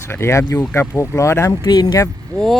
สวัสดีครับอยู่กับหกล้อดำกรีนครับโอ้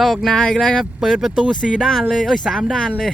ลอกนายอีกแล้วครับ เปิดประตูสี่ด้านเลยเอ้ยสามด้านเลย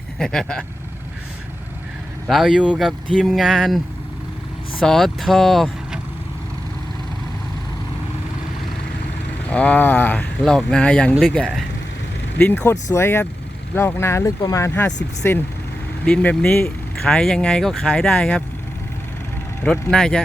เราอยู่กับทีมงานสอทออ๋อลอกนาอย่างลึกอะ่ะ ดินโคตรสวยครับ ลอกนาลึกประมาณ 50 เซนดินแบบนี้ขายยังไงก็ขายได้ครับ รถน่าจะ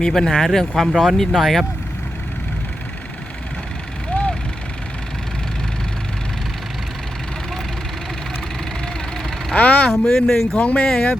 มีปัญหาเรื่องความร้อนนิดหน่อยครับ อ่ามือหนึ่งของแม่ครับ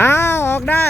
อ้าวออกได้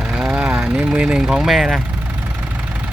อ่านี่มือหนึ่งของแม่นะ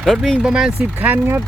รถวิ่งประมาณ 10 คันครับ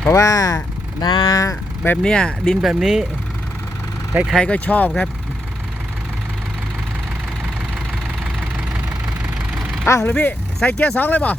เพราะว่านาแบบเนี้ยดินแบบนี้ ใครๆก็ชอบครับอะแล้วพี่ ใส่เกียร์สองเลยป่ะ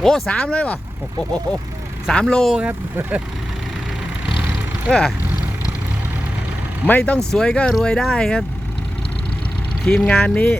โอ้สามเลยป่ะสามโลครับไม่ต้องสวยก็รวยได้ครับ ทีมงานนี้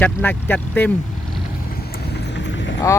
จัดหนักจัดเต็มอ๋อ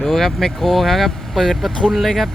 ดูครับแมคโครครับครับ เปิดประทุนเลยครับ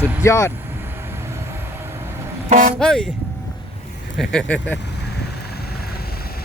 สุดยอด เฮ้ย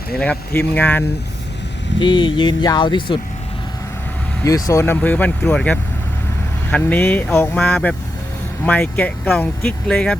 นี่แหละครับทีมงาน ที่ยืนยาวที่สุด อยู่โซนอำเภอบ้านกรวดครับ คันนี้ออกมาแบบใหม่แกะกล่องกิ๊กเลยครับ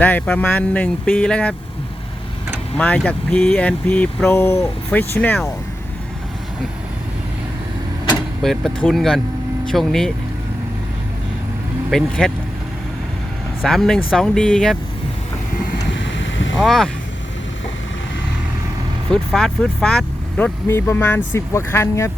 ได้ประมาณ 1 ปีแล้วครับ มาจาก PNP Professional เปิดประทุนก่อน ช่วงนี้ เป็นแคท 312D ครับอ๋อ ฟืดฟาดฟืดฟาดรถมีประมาณ 10กว่าคันครับ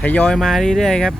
ทยอยมาเรื่อยๆครับ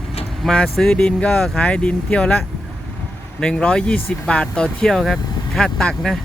มาซื้อดินก็ขายดินเที่ยวละ 120 บาทต่อเที่ยวครับ ค่าตักนะ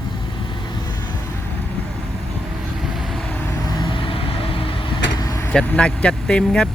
จัดหนักจัดเต็มครับ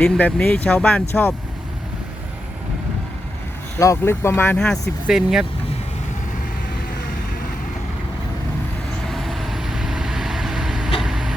ดินแบบนี้ชาวบ้านชอบ ลอกลึกประมาณ 50 เซนครับ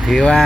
ถือว่า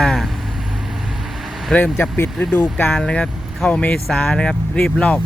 เริ่มจะปิดฤดูกาลแล้วครับ เข้าเมษาแล้วครับ รีบลอก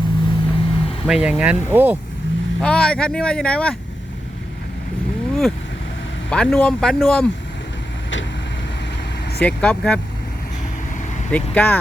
ไม่อย่างนั้น โอ้โอ้ยคันนี้มาจากไหนวะปานวมปานวม เสียก๊อฟครับเด็กก้า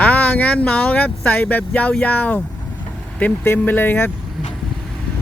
อ่างานเหมาครับใส่แบบยาวๆ เต็มๆไปเลยครับ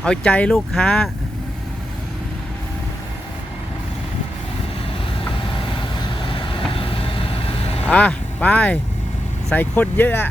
เอาใจลูกค้า อะ ไป ใส่โคตรเยอะอะ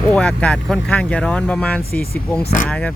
โอ้อากาศค่อนข้างจะร้อนประมาณ 40 องศาครับ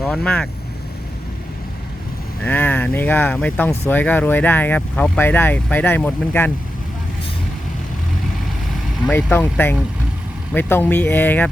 ร้อนมาก อ่า นี่ก็ไม่ต้องสวยก็รวยได้ครับ เขาไปได้ไปได้หมดเหมือนกัน ไม่ต้องแต่งไม่ต้องมีแอร์ครับ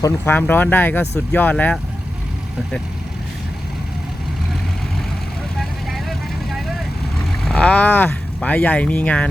ทนความร้อนได้ก็สุดยอดแล้ว อ่าป๋าใหญ่มีงาน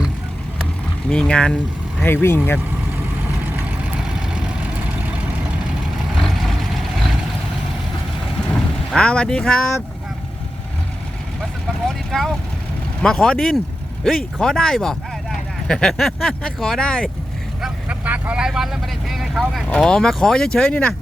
มีงานให้วิ่งครับ อ่าสวัสดีครับ มาสึกมาขอดินเขามาขอดิน เฮ้ย ขอได้บ่ ได้ได้ได้ขอได้รับรับปากเขารายวันแล้วไม่ได้เทให้เขาไงอ๋อ มาขอเฉยๆนี่นะ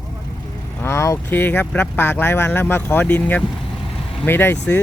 อ๋อโอเคครับ รับปากรายวันแล้วมาขอดินครับ ไม่ได้ซื้อ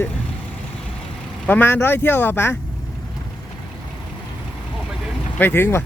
ประมาณร้อยเที่ยวอะปะโอ้ไม่ถึงไม่ถึงว่ะ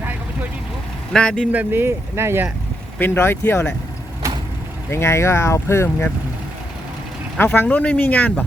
ใช่เขาไปช่วยดินทุกหน้าดินแบบนี้น่าจะเป็นร้อยเที่ยวแหละ ยังไงก็เอาเพิ่มครับ เอาฝั่งนู้นไม่มีงานป่ะ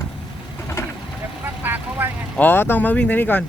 เดี๋ยวรับปากเขาไว้ไงอ๋อต้องมาวิ่งทางนี้ก่อน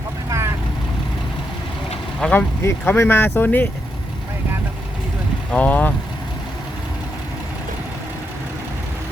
เขาไม่มาอ๋อเขาเขาไม่มาโซนนี้ ไม่งานต้องดีด้วยอ๋อ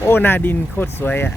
โอ้หน้าดินโคตรสวยอะ่ะ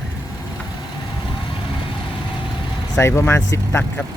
ใส่ประมาณสิบตักครับ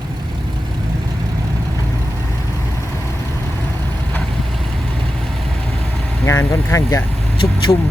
งานค่อนข้างจะชุกชุม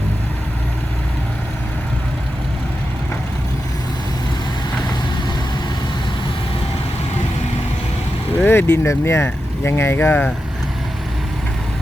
เออดินแบบเนี้ยยังไงก็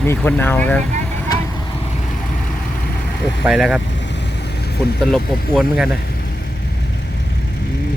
มีคนเอาครับโอ้ไปแล้วครับฝุ่นตลบอบอวนเหมือนกันนะอืม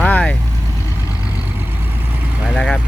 ไปไปแล้วครับ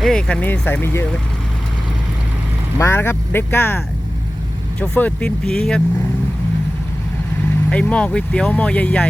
เอ้คันนี้ใส่ไม่เยอะเว้ยมาแล้วครับเด็กก้าโชเฟอร์ตีนผีครับ ไอหม้อก๋วยเตี๋ยวหม้อใหญ่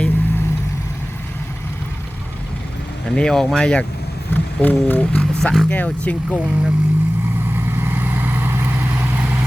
ๆ อันนี้ออกมาจากปูสะแก้วเชียงกงครับ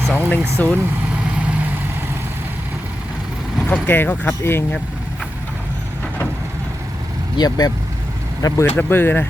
สองหนึ่งศูนย์เขาแกเขาขับเองครับ เหยียบแบบ ระเบิดระเบ้อนะ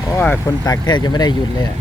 เพราะว่าคนตักแทบจะไม่ได้หยุดเลยอะ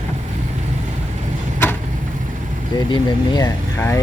เจอดินแบบนี้อะขาย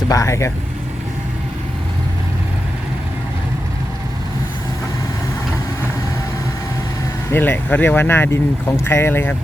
สบายๆครับนี่แหละเขาเรียกว่าหน้าดินของแท้เลยครับ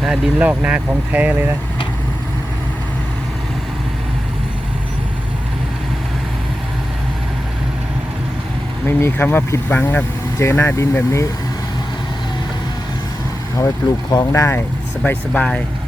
หน้าดินลอกนาของแท้เลยนะไม่มีคำว่าผิดหวังครับ เจอหน้าดินแบบนี้ เอาไปปลูกของได้ สบายๆไป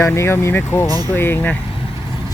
เจ้านี้ก็มีแมคโครของตัวเองนะ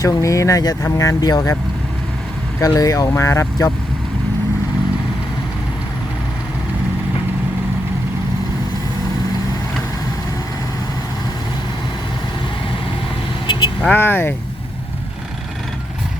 ช่วงนี้น่าจะทำงานเดียวครับ ก็เลยออกมารับจ็อบไป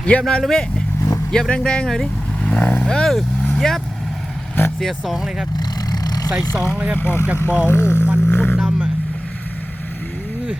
เยียบหน่อยลูกพี่เยียบแรงๆหน่อยดิ เออเยียบ เสียสองเลยครับ ใส่สองเลยครับ ออกจากบ่อโอ้ควันคตรดำอะอื้อ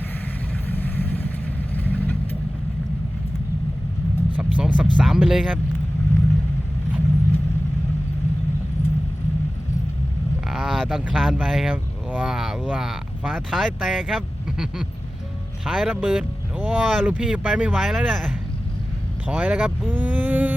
สับสองสับสาม ไปเลยครับอ่าต้องคลานไปครับว้าว้าฝาท้ายแตกครับ ท้ายระเบิดว้าลูกพี่ไปไม่ไหวแล้วเนี่ยถอยแล้วครับบื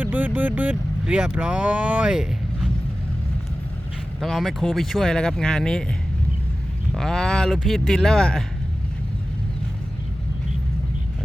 ดบืดบืดบืดเรียบร้อย ต้องเอาแมคโครไปช่วยแล้วครับงานนี้ว้าลูกพี่ติดแล้วอะ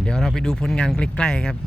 เดี๋ยวเราไปดูผลงานใกล้ๆครับ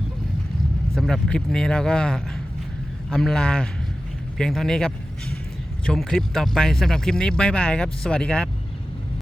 สำหรับคลิปนี้เราก็อำลาเพียงเท่านี้ครับ ชมคลิปต่อไปสำหรับคลิปนี้บ๊ายบายครับ สวัสดีครับ